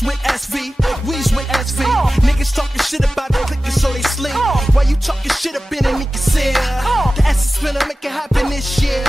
SV, we's with SV. Niggas talking shit about the clicker so they sleep. Why you talking shit up in a nigga say The S is spinning, make it happen this year.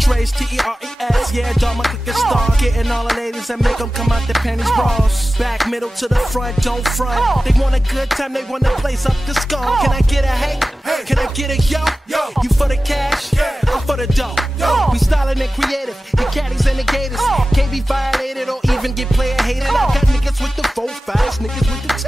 Trace T-E-R-E-S, yeah, dog, my clicker star. Getting all the ladies and make them come out their panties bras. Back, middle to the front, don't front. They want a good time, they want to place up the skull. Can I get a hey? Can I get a yo? Yo. You for the cash? Yeah. I'm for the dough. Yo. We styling and creative. The caddies and the gators. Can't be violated or even get player hated. I got niggas with the four fives, niggas with the text.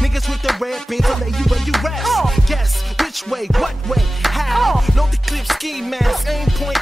Niggas with the red beans to lay you where you rest. Guess which way, what way, how? Know the clip ski mask, aim point.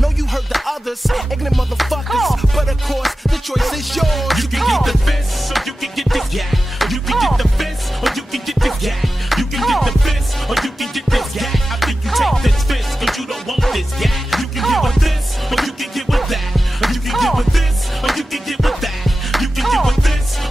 Know you heard the others, ignorant motherfuckers. But of course, the choice is yours.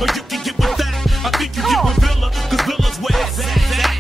Or you can get with that. I think you get with Villa, cause Villa's where it's at.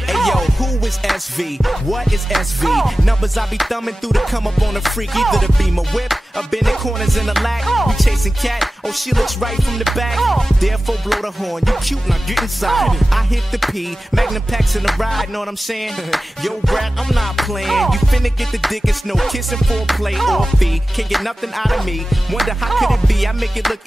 Hey yo, who is SV? What is SV? Numbers I be thumbing through to come up on a freak. Either the beam or whip, or the corners in the lack. We chasing cat, oh she looks right from the back. Therefore blow the horn, you cute now get inside. I hit the P, Magnum packs in the ride, know what I'm saying? yo brat, I'm not playing. You finna get the dick, it's no kissing for play or fee. Can't get nothing out of me. Wonder how could it be? I make it look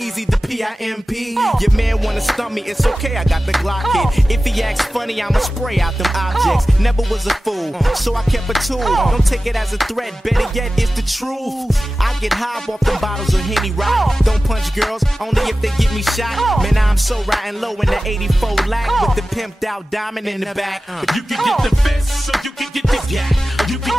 easy the P-I-M-P. Your man wanna stump me, it's okay, I got the Glock hit. If he acts funny, I'ma spray out them objects. Never was a fool, so I kept a tool. Don't take it as a threat, better yet, it's the truth. I get off bottles of Henny Rock. Don't punch girls, only if they get me shot. Man, I'm so riding low in the 84 lack with the pimped out diamond in the back. You can get the fist, so you can get this yak. You can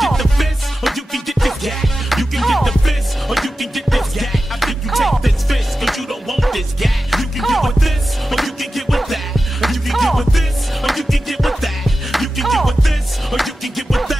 get the fist, or you can get this yak. You can get the fist, or you can get this yak. I think you take this fist, cause you don't want this yak. You can get with this, or you can get with that. You can get with this, or you can get with that. You can get with this, or you can get with that.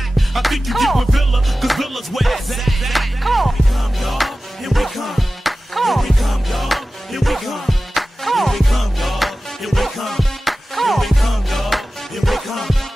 Here we come. Here we come, y'all. Here we come. Here we come, y'all. Here we come.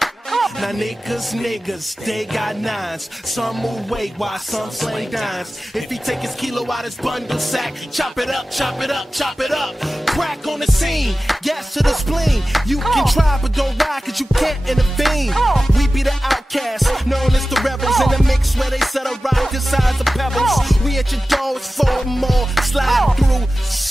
Now niggas, niggas, they got nines. Some move weight while some slang dimes. If he take his kilo out his bundle sack, chop it up, chop it up, chop it up. Crack on the scene, gas to the spleen. You can try but don't ride cause you can't intervene.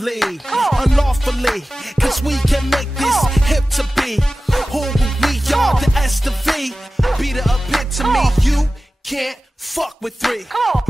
Swiftly, unlawfully, cause we can make this hip to be. Who we are, the S to V, be the epitome. You can't fuck with three.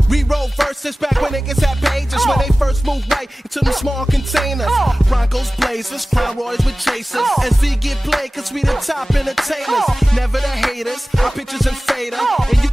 Rewrote verses back when niggas had pages when they first moved right into them small containers. Broncos blazers, Crown Royals with chasers. As we get played, cause we the top entertainers. Never the haters, our pictures in Fader. And you